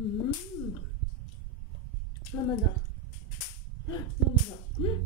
muscle mass. You can shoot now with HMB.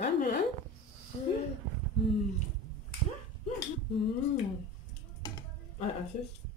Help melt muscle mass so you can stay strong.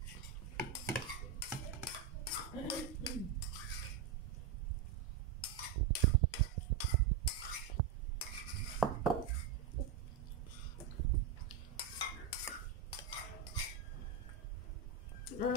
Тільки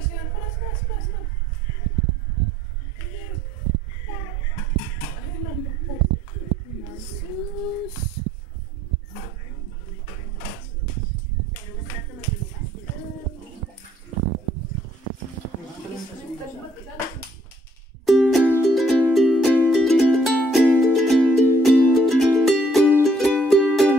ще раз, раз, раз, раз.